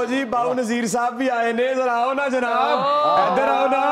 ਜੀ ਬਾਉ ਨਜ਼ੀਰ ਸਾਹਿਬ ਵੀ ਆਏ ਨੇ ਜ਼ਰਾ ਆਓ ਨਾ ਜਨਾਬ ਇੱਧਰ ਆਓ ਨਾ।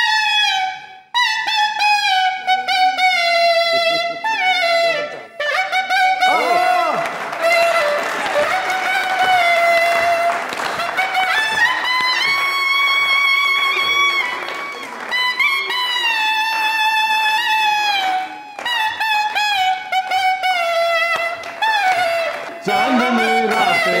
ਚਾਂਦਨੀ ਰਾਤੇ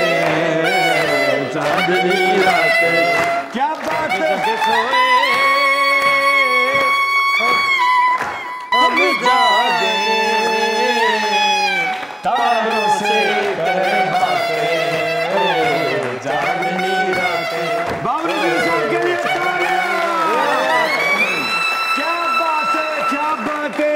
ਚਾਂਦਨੀ ਰਾਤੇ ਕੀ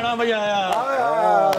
ਗਾਣਾ ਵਜਾਇਆ।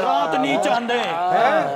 ਰਾਤ ਨਹੀਂ ਚਾਹੁੰਦੇ।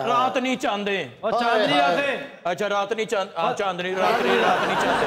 ਰਾਤ ਨਹੀਂ ਚਾਹੁੰਦੇ। ਉਹ ਚਾਂਦਨੀ ਰਾਤੇ ਅੱਛਾ ਰਾਤ ਨਹੀਂ ਚਾਂਦਨੀ ਰਾਤ ਨਹੀਂ ਰਾਤ ਨਹੀਂ ਚਾਹੁੰਦੇ।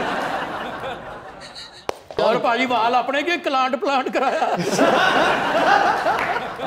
ਔਰ ਭਾਜੀ ਵਾਲ ਆਪਣੇ ਕਿ ਕਲਾਂਟ ਪਲਾਂਟ ਕਰਾਇਆ?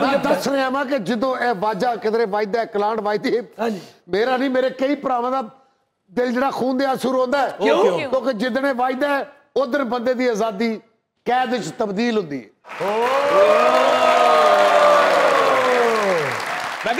ਮੈਂ ਦੱਸ ਰਿਹਾ ਮੈਂ ਕਿ ਜਦੋਂ ਇਹ ਵਾਜਾ ਕਿਧਰੇ ਵੱਜਦਾ ਕਲਾਂਟ ਵੱਜਦੀ ਹਾਂਜੀ। ਮੇਰਾ ਨਹੀਂ ਮੇਰੇ ਕਈ ਭਰਾਵਾਂ ਦਾ ਦਿਲ ਜਿਹੜਾ ਖੂਨ ਦੇ ਆਂਸੂ ਰੋਂਦਾ? ਕਿਉਂਕਿ ਜਿੱਦਣੇ ਵੱਜਦਾ ਉਧਰ ਬੰਦੇ ਦੀ ਆਜ਼ਾਦੀ ਕੈਦ ਵਿੱਚ ਤਬਦੀਲ ਹੁੰਦੀ ਹੈ।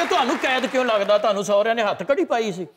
ਕਿ ਤੁਹਾਨੂੰ ਕੈਦ ਕਿਉਂ ਲੱਗਦਾ? ਤੁਹਾਨੂੰ ਸਹੁਰਿਆਂ ਨੇ ਹੱਥ ਕੜੀ ਪਾਈ ਸੀ।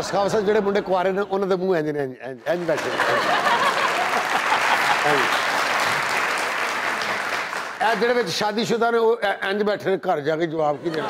ਅਸਖਾਬ ਸਾਹਿਬ ਜਿਹੜੇ ਮੁੰਡੇ ਕੁਆਰੇ ਨੇ ਉਹਨਾਂ ਦੇ ਮੂੰਹ ਇੰਜ ਨੇ ਇੰਜ ਬੈਠੇ ਆ ਜਿਹੜੇ ਵਿੱਚ ਸ਼ਾਦੀशुदा ਨੇ ਉਹ ਇੰਜ ਬੈਠੇ ਨੇ ਘਰ ਜਾ ਕੇ ਜਵਾਬ ਕੀ ਦੇਣਾ?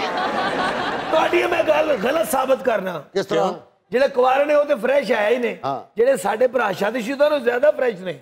ਤੁਹਾਡੀ ਮੈਂ ਗੱਲ ਗਲਤ ਸਾਬਤ ਕਰਨਾ। ਕਿਸ ਤਰ੍ਹਾਂ? ਜਿਹੜੇ ਕੁਆਰੇ ਨੇ ਉਹ ਤੇ ਫਰੈਸ਼ ਹੈ ਹੀ ਨੇ। ਜਿਹੜੇ ਸਾਡੇ ਭਰਾ ਸ਼ਾਦੀशुदा ਨੂੰ ਜ਼ਿਆਦਾ ਫਰੈਸ਼ ਨੇ।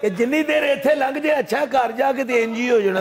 ਕਿ ਜਿੰਨੀ ਦੇਰ ਇੱਥੇ ਲੰਘ ਜੇ ਅੱਛਾ ਘਰ ਜਾ ਕੇ ਤੇ ਇੰਜ ਹੀ ਹੋ ਜਾਣਾ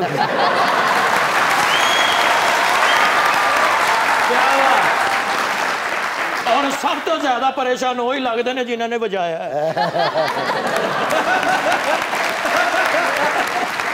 ਔਰ ਸਭ ਤੋਂ ਜ਼ਿਆਦਾ ਪਰੇਸ਼ਾਨ ਉਹ ਹੀ ਲੱਗਦੇ ਨੇ ਜਿਨ੍ਹਾਂ ਨੇ ਵਜਾਇਆ ਹੈ।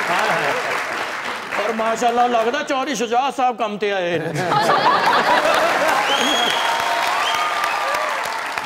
ਹਾਂ, ਹਾਂ। ਔਰ ਮਾਸ਼ਾਅੱਲਾ ਲੱਗਦਾ ਚੌਰੀ ਸ਼ੁਜਾ ਸਾਹਿਬ ਕੰਮ ਤੇ ਆਏ ਨੇ।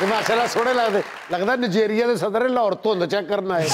ਤੇ ਮਾਸ਼ਾਅੱਲਾ ਸੋਹਣੇ ਲੱਗਦੇ। ਲੱਗਦਾ ਨਾਈਜੀਰੀਆ ਦੇ ਸਦਰ ਨੇ ਲਾਹੌਰ ਧੁੰਦ ਚੈੱਕ ਕਰਨ ਆਏ।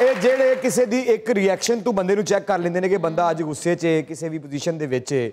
ਇਹ ਜਿਹੜੇ ਕਿਸੇ ਦੀ ਇੱਕ ਰਿਐਕਸ਼ਨ ਤੋਂ ਬੰਦੇ ਨੂੰ ਚੈੱਕ ਕਰ ਲੈਂਦੇ ਨੇ ਕਿ ਬੰਦਾ ਅੱਜ ਗੁੱਸੇ 'ਚ ਹੈ ਕਿਸੇ ਵੀ ਪੋਜੀਸ਼ਨ ਦੇ ਵਿੱਚ ਹੈ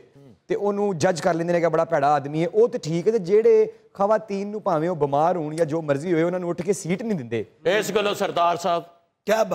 ਤੇ ਉਹਨੂੰ ਜੱਜ ਕਰ ਲੈਂਦੇ ਨੇ ਕਿ ਬੜਾ ਭੈੜਾ ਆਦਮੀ ਹੈ। ਉਹ ਤੇ ਠੀਕ ਹੈ ਤੇ ਜਿਹੜੇ ਖਵਾਤੀਨ ਨੂੰ ਭਾਵੇਂ ਉਹ ਬਿਮਾਰ ਹੋਣ ਜਾਂ ਜੋ ਮਰਜ਼ੀ ਹੋਏ ਉਹਨਾਂ ਨੂੰ ਉੱਠ ਕੇ ਸੀਟ ਨਹੀਂ ਦਿੰਦੇ। ਇਸ ਗੱਲੋਂ ਸਰਦਾਰ ਸਾਹਿਬ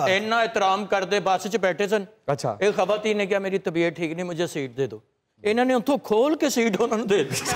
ਇੰਨਾ ਇਤਰਾਮ ਕਰਦੇ ਬੱਸ 'ਚ ਬੈਠੇ ਸਨ। ਅੱਛਾ। ਇੱਕ ਖਵਾਤੀ ਨੇ ਕਿਹਾ ਮੇਰੀ ਤਬੀਅਤ ਠੀਕ ਨਹੀਂ ਮੁਝੇ ਸੀਟ ਦੇ ਦਿਓ। ਇਹਨਾਂ ਨੇ ਉੱਥੋਂ ਖੋਲ ਕੇ ਸੀਟ ਉਹਨਾਂ ਨੂੰ ਦੇ ਦਿੱਤੀ।